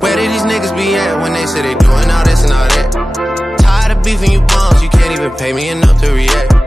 Where did these niggas be at when they say they doing all this and all that? Tired of beefing you bums, you can't even pay me enough to react.